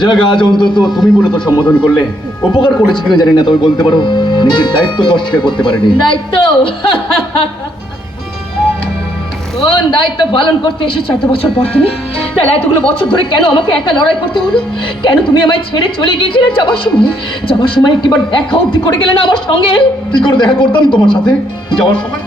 যাক আজ অন্তত তুমি বলে তো সম্বোধন করলে উপকার করেছি কিনা জানি না তবে বলতে পারো নিজের দায়িত্ব তো অস্বীকার করতে পারেনি। দায়িত্ব? কোন দায়িত্ব পালন করতে এসেছ এত বছর পর তুমি? তাহলে এতগুলো বছর ধরে কেন আমাকে একা লড়াই করতে হলো? কেন তুমি আমায় ছেড়ে চলে গিয়েছিলে যাবার সময়? যাবার সময় একটিবার দেখা অব্দি করে গেলে না আমার সঙ্গে? কি করে দেখা করতাম তোমার সাথে? যাওয়ার সময়?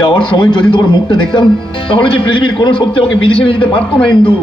যাওয়ার সময় যদি তোমার মুখটা দেখতাম তাহলে যে পৃথিবীর কোনো শক্তি আমাকে বিদেশে নিয়ে যেতে পারতো না ইন্দু।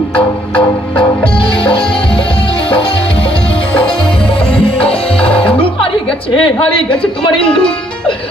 গেছে হারিয়ে গেছে তোমার ইন্দু।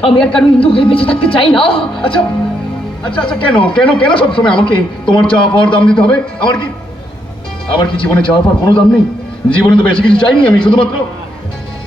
আমি আর কারও ইন্দু হয়ে বেঁচে থাকতে চাই না। আচ্ছা আচ্ছা আচ্ছা কেন? কেন কেন সবসময় আমাকে তোমার চাওয়া পাওয়ার দাম দিতে হবে? আমার কি আমার কি জীবনে চাওয়া পাওয়ার কোনো দাম নেই? জীবনে তো বেশি কিছু চাইনি আমি শুধুমাত্র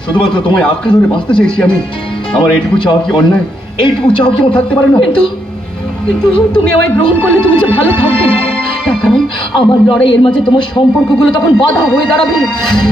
শুধুমাত্র তোমায় আঁকড়ে ধরে বাঁচতে চেয়েছি আমি। আমার এইটুকু চাওয়া কি অন্যায়? এইটুকু চাওয়া কি আমার থাকতে পারে না? কিন্তু কিন্তু তুমি আমায় গ্রহণ করলে তুমি যে ভালো থাকবে। না তার কারণ আমার লড়াইয়ের মাঝে তোমার সম্পর্কগুলো তখন বাধা হয়ে দাঁড়াবে।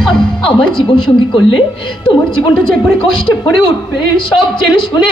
আর আমার জীবন সঙ্গী করলে তোমার জীবনটা যে একবারে কষ্টে ভরে উঠবে সব জেনে শুনে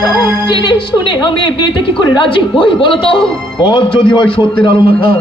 সব জেনে শুনে আমি এই বিয়েতে কি করে রাজি হই বলো তো? পথ যদি হয় সত্যের আলো মাখা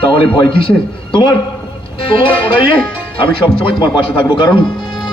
তাহলে ভয় কিসের? তোমার তোমার লড়াইয়ে আমি সবসময় তোমার পাশে থাকব কারণ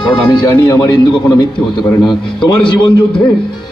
কারণ আমি জানি আমার ইন্দু কখনো মিথ্যে হতে পারে না। তোমার জীবন যুদ্ধে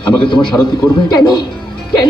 আমাকে তোমার সারথি করবে। কেন? কেন?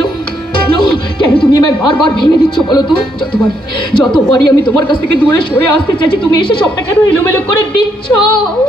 কেন? কেন তুমি আমায় বারবার ভেঙে দিচ্ছ বলো তো? যতবারই যতবারই আমি তোমার কাছ থেকে দূরে সরে আসতে চাইছি তুমি এসে সবটা কেন এলোমেলো করে দিচ্ছ?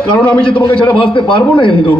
কারণ আমি যে তোমাকে ছাড়া বাঁচতে পারব না ইন্দু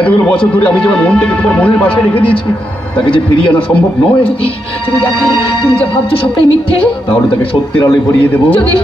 এতগুলো বছর ধরে আমি যে আমার মনটাকে তোমার মনের বাসায় রেখে দিয়েছি তাকে যে ফিরিয়ে আনা সম্ভব নয়। যদি তুমি দেখো তুমি যা ভাবছ সবটাই মিথ্যে। তাহলে তাকে সত্যের আলোয় ভরিয়ে দেবো। যদি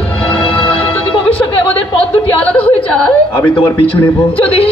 যদি ভবিষ্যতে আমাদের পথ দুটি আলাদা হয়ে যায় আমি তোমার পিছু নেব। যদি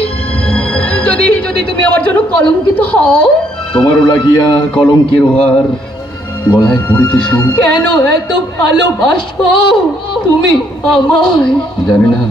যদি যদি তুমি আমার জন্য কলঙ্কিত হও তোমারও লাগিয়া কলঙ্কের হার গলায় পড়িতে সুখ কেন এত ভালোবাসো তুমি আমায় জানি না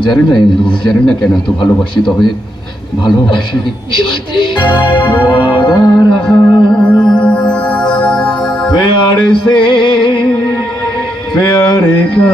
জানি না ইন্দু জানি না কেন এত ভালোবাসি তবে ভালোবাসি वादा रहा प्यार से प्यार का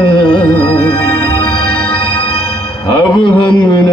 अब हम न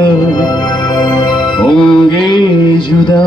होंगे जुदा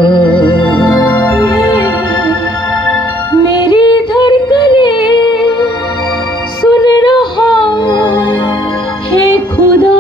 खुदा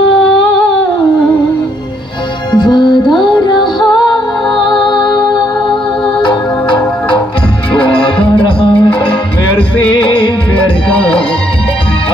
वादा रहा वादा रहा प्यार से प्यार का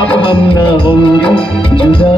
अब हम न होंगे जुदा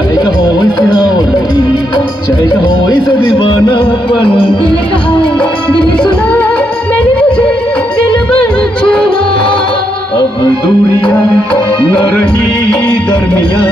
चाहे कहो इसे और चाहे कहो इसे दीवानापन दिल कहा दिल सुना मैंने तुझे दिल छुआ अब दूरियाँ न रही दरमिया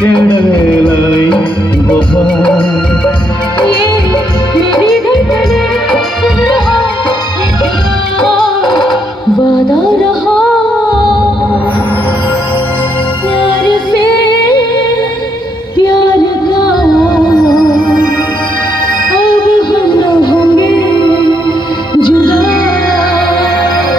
केड़े लाई वफा